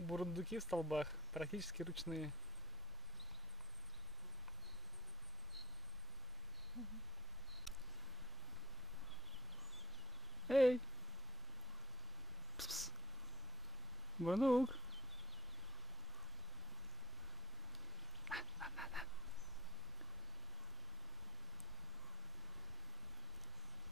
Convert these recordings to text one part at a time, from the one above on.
бурундуки в столбах, практически ручные. Эй! Пс-пс. Бурундук.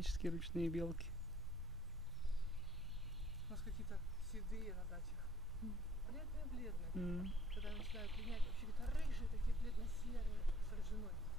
Практически ручные белки. У нас какие-то седые на дачах. Бледные-бледные. М. Когда начинают линять, вообще какие-то рыжие, такие бледно-серые, с рыжиной.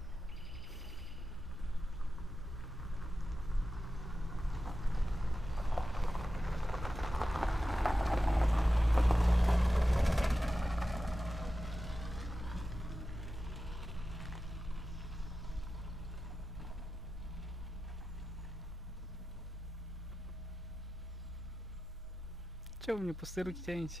Чего вы мне пустые руки тянете?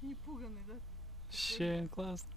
Не пуганые, да? Ще, классно.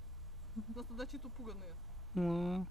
У нас на даче то пуганые. Ну.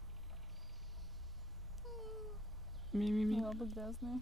Ми-ми-ми. Лапы грязные.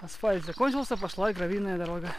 Асфальт закончился, пошла гравийная дорога.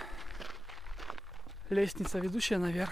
Лестница, ведущая наверх.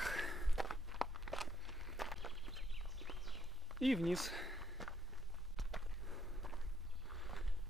И вниз.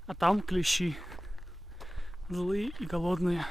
А там клещи. Злые и голодные.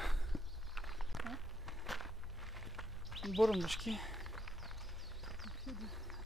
Бурундучки.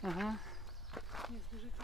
Ага. Не, скажите.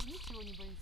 Вы ничего не боитесь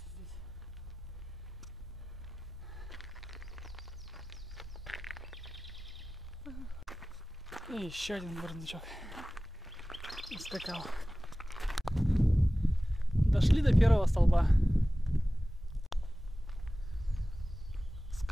здесь? И еще один бурундучок. Скакал. Дошли до первого столба.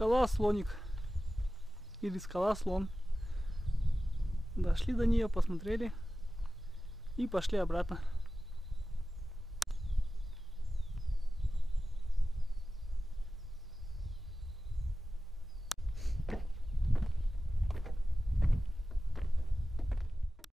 Скала слоник. Или скала слон. Дошли до нее, посмотрели и пошли обратно.